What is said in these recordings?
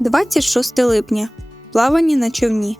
26 липня. Плавання на човні.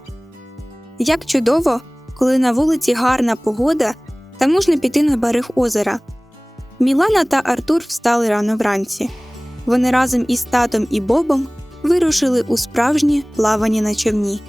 Як чудово, коли на вулиці гарна погода та можна піти на берег озера. Мілана та Артур встали рано вранці. Вони разом із татом і Бобом вирушили у справжнє плавання на човні.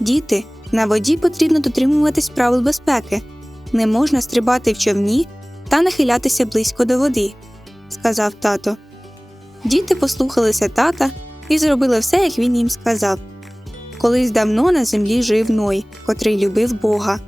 Діти, на воді потрібно дотримуватись правил безпеки. Не можна стрибати в човні та нахилятися близько до води, сказав тато. Діти послухалися тата і зробили все, як він їм сказав. Колись давно на землі жив Ной, котрий любив Бога.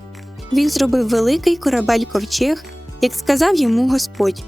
Він зробив великий корабель ковчег, як сказав йому Господь.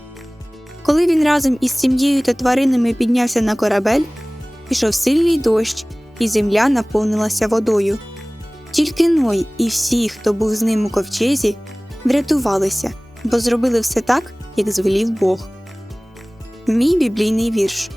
Коли він разом із сім'єю та тваринами піднявся на корабель, пішов сильний дощ, і земля наповнилася водою. Тільки Ной і всі, хто був з ним у ковчезі, врятувалися, бо зробили все так, як звелів Бог. Мій біблійний вірш.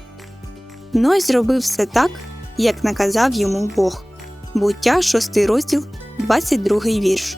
Ной зробив все так, як наказав йому Бог. Буття, 6 розділ, 22 вірш.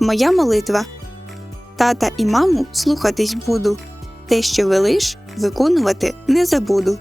Моя молитва. Тата і маму слухатись буду. Те, що велиш, виконувати не забуду.